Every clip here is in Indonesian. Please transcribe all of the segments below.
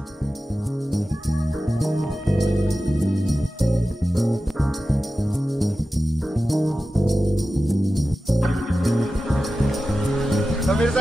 Pemirsa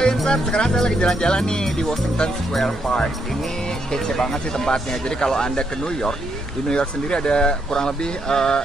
Insight, sekarang saya lagi jalan-jalan nih di Washington Square Park. Ini kece banget sih tempatnya. Jadi kalau Anda ke New York, di New York sendiri ada kurang lebih eh,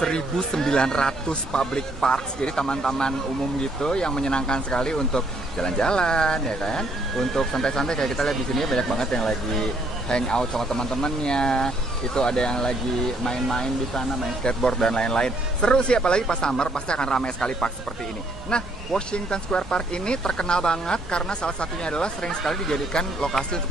1900 public parks. Jadi taman-taman umum gitu yang menyenangkan sekali untuk jalan-jalan ya kan. Untuk santai-santai kayak kita lihat di sini banyak banget yang lagi hang out sama teman-temannya. Itu ada yang lagi main-main di sana, main skateboard dan lain-lain. Seru sih apalagi pas summer pasti akan ramai sekali park seperti ini. Nah, Washington Square Park ini terkenal banget karena salah satunya adalah sering sekali dijadikan lokasi untuk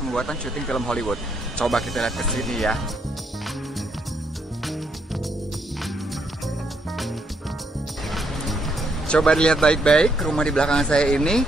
pembuatan syuting film Hollywood. Coba kita lihat ke sini ya. Coba dilihat baik-baik rumah di belakang saya ini.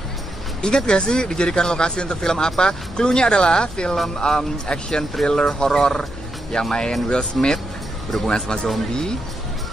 Ingat gak sih dijadikan lokasi untuk film apa? Cluenya adalah film um, action thriller horror yang main Will Smith berhubungan sama zombie,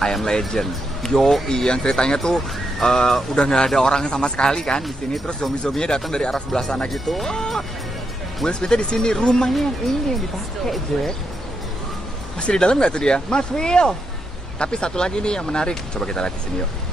I Am Legend. Yoi, yang ceritanya tuh uh, udah nggak ada orang sama sekali kan di sini. Terus zombie-zombinya datang dari arah sebelah sana gitu. Wah, Will Smithnya di sini. Rumahnya yang ini yang dipakai, Jack. Masih di dalam nggak tuh dia? Mas Will. Tapi satu lagi nih yang menarik. Coba kita lihat di sini yuk.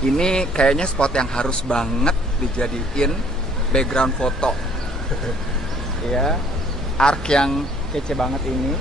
Ini kayaknya spot yang harus banget dijadiin background foto. Iya, arc yang kece banget ini.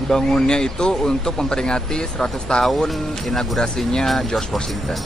Dibangunnya itu untuk memperingati 100 tahun inaugurasinya George Washington.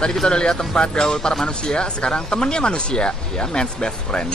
Tadi kita udah lihat tempat gaul para manusia, sekarang temennya manusia, ya, man's best friend.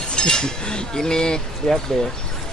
Ini lihat deh,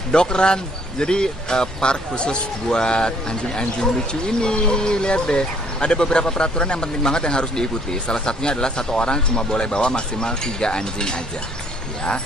dog run. Jadi eh, park khusus buat anjing-anjing lucu ini, lihat deh. Ada beberapa peraturan yang penting banget yang harus diikuti. Salah satunya adalah satu orang cuma boleh bawa maksimal tiga anjing aja, ya.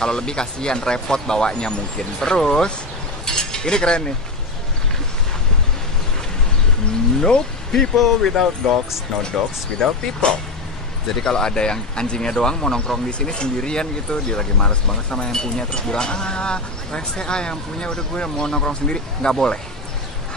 Kalau lebih kasihan, repot bawanya mungkin. Terus, ini keren nih. No people without dogs, no dogs without people. Jadi kalau ada yang anjingnya doang mau nongkrong di sini sendirian gitu, dia lagi males banget sama yang punya terus bilang ah rese ah yang punya udah gue mau nongkrong sendiri, nggak boleh.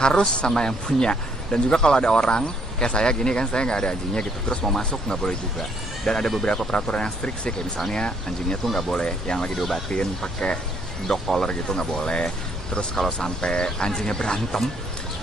Harus sama yang punya. Dan juga kalau ada orang kayak saya gini kan saya nggak ada anjingnya gitu, terus mau masuk nggak boleh juga. Dan ada beberapa peraturan yang strict sih kayak misalnya anjingnya tuh nggak boleh yang lagi diobatin pakai dog collar gitu nggak boleh. Terus kalau sampai anjingnya berantem,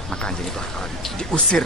maka anjing itu akan diusir.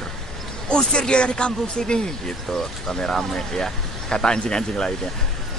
Usir dia dari kampung sini. Gitu rame-rame ya. Kata anjing-anjing lainnya.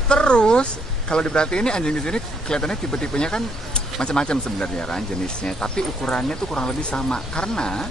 Terus kalau diperhatiin ini anjing di sini kelihatannya tipe-tipenya kan macam-macam sebenarnya kan jenisnya. Tapi ukurannya tuh kurang lebih sama. Karena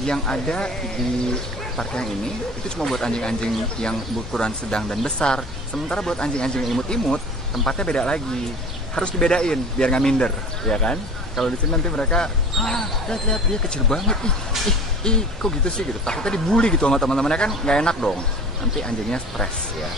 yang ada di park yang ini itu cuma buat anjing-anjing yang berukuran sedang dan besar. Sementara buat anjing-anjing imut-imut tempatnya beda lagi. Harus dibedain biar nggak minder ya kan kalau di sini nanti mereka ah lihat lihat dia kecil banget. Ih ih ih kok gitu sih? Gitu. Takutnya dibully gitu sama teman-temannya kan nggak enak dong. Nanti anjingnya stres ya.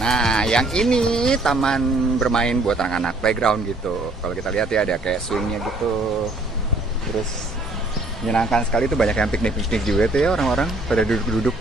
Nah, yang ini taman bermain buat anak-anak, playground gitu. Kalau kita lihat ya ada kayak swingnya gitu. Terus menyenangkan sekali tuh banyak yang piknik-piknik juga tuh ya orang-orang pada duduk-duduk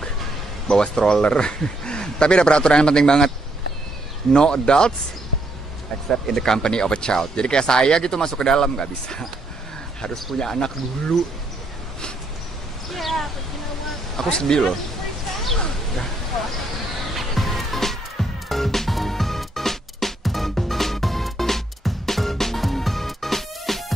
bawa stroller. Tapi ada peraturan yang penting banget. No adults except in the company of a child. Jadi kayak saya gitu masuk ke dalam nggak bisa. Harus punya anak dulu. What? Aku sedih loh.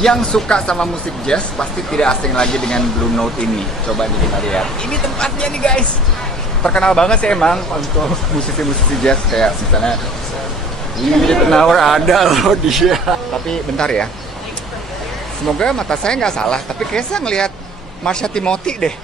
Yang suka sama musik jazz pasti tidak asing lagi dengan Blue Note ini. Coba nih kita lihat. Ini tempatnya nih guys. Terkenal banget sih emang untuk musisi-musisi jazz kayak misalnya ini Penawar ada loh dia. Tapi bentar ya. Semoga mata saya nggak salah, tapi kayak saya ngelihat Marsha Timothy deh.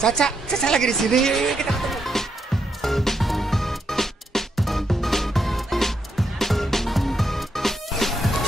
Caca, Caca lagi di sini. Kita ketemu.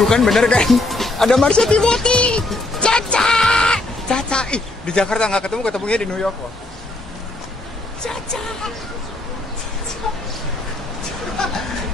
Tuh kan bener kan? Ada Marsha Timothy. Caca. Caca. Ih, di Jakarta nggak ketemu, ketemunya di New York loh. Caca.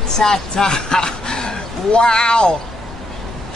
Caca. Wow.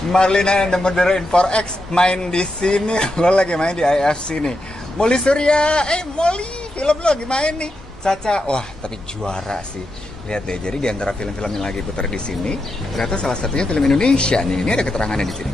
Marlina and the Murderer in 4X main di sini. Lo lagi main di IFC nih. Molly Surya, eh Molly, film lo lagi main nih. Caca, wah tapi juara sih. Lihat deh, jadi di antara film-film yang lagi putar di sini, ternyata salah satunya film Indonesia nih. Ini ada keterangannya di sini.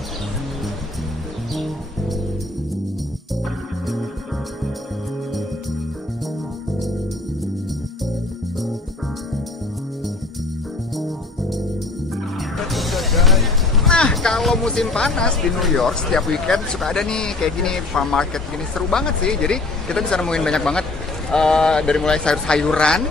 Nah, kalau musim panas di New York setiap weekend suka ada nih kayak gini farm market gini seru banget sih. Jadi kita bisa nemuin banyak banget eh, dari mulai sayur-sayuran,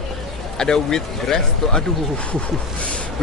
ada wheatgrass tuh, aduh,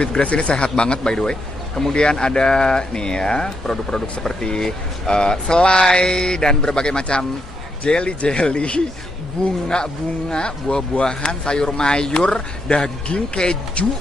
wheatgrass ini sehat banget by the way. Kemudian ada nih ya produk-produk seperti eh, selai dan berbagai macam jelly-jelly, bunga-bunga, buah-buahan, sayur mayur, daging, keju,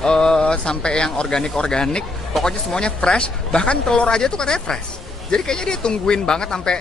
eh, sampai yang organik-organik. Pokoknya semuanya fresh. Bahkan telur aja tuh katanya fresh. Jadi kayaknya dia tungguin banget sampai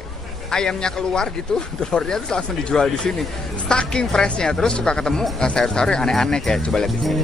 ayamnya keluar gitu telurnya terus langsung dijual di sini. Saking freshnya terus suka ketemu eh, sayur-sayur yang aneh-aneh kayak coba lihat di sini.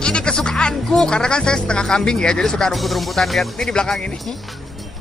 Ini kesukaanku karena kan saya setengah kambing ya jadi suka rumput-rumputan. Lihat ini di belakang ini.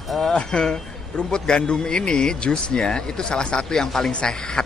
Eh, rumput gandum ini jusnya itu salah satu yang paling sehat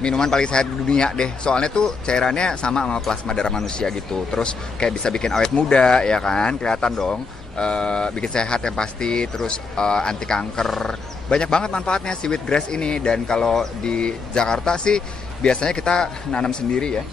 minuman paling sehat di dunia deh. Soalnya tuh cairannya sama sama plasma darah manusia gitu. Terus kayak bisa bikin awet muda ya kan? Kelihatan dong Eh, bikin sehat yang pasti. Terus eh, anti kanker. Banyak banget manfaatnya si wheatgrass ini. Dan kalau di Jakarta sih biasanya kita nanam sendiri ya.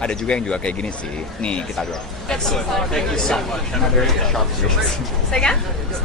Ada juga yang juga kayak gini sih. Nih kita lihat Excellent. Thank you so much. another shot please. Say again?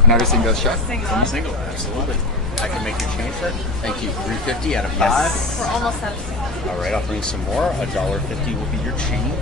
another single shot? I'm single, absolutely. I can make your change then. Thank you. 350 out of five. We're almost out of. All right, I'll bring some more. A dollar fifty will be your change.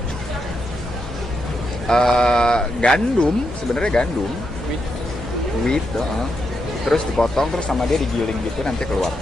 Eh, gandum sebenarnya gandum wheat heeh. terus dipotong terus sama dia digiling gitu nanti keluar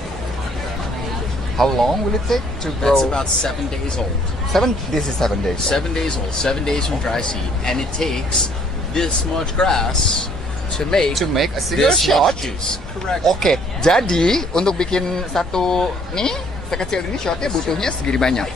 how long will it take to grow That's about seven days old. seven this is seven days Seven days old. Seven days from dry seed, and it takes this much grass to make to make a single this shot much juice. Correct. oke jadi untuk bikin satu nih sekecil ini shotnya butuhnya segini banyak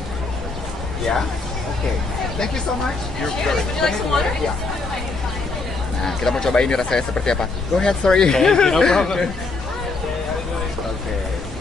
ya oke thank you so much You're very Would you like some water? ya nah kita mau coba ini rasanya seperti apa go ahead sorry no problem. Oke.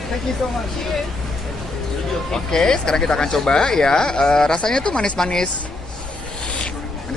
Thank you so much. Oke, sekarang kita akan coba ya. Eh, rasanya tuh manis-manis.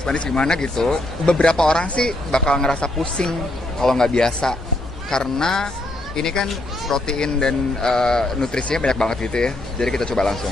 Manis-manis gimana gitu. Beberapa orang sih bakal ngerasa pusing kalau nggak biasa karena ini kan protein dan eh, nutrisinya banyak banget gitu ya. Jadi kita coba langsung.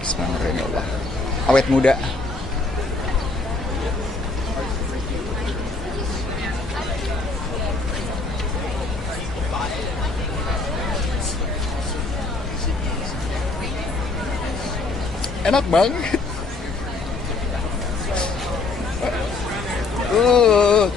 Bismillahirrahmanirrahim. Awet muda. enak banget. Uh,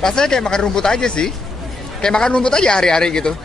rasanya kayak makan rumput aja sih. Kayak makan rumput aja hari-hari gitu.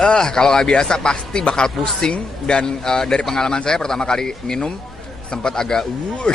Ah, kalau nggak biasa pasti bakal pusing dan eh, dari pengalaman saya pertama kali minum sempat agak uh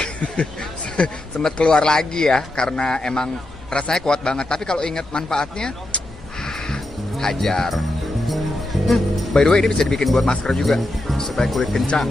sempat keluar lagi ya karena emang rasanya kuat banget. Tapi kalau inget manfaatnya hajar. Hmm, by the way ini bisa dibikin buat masker juga supaya kulit kencang.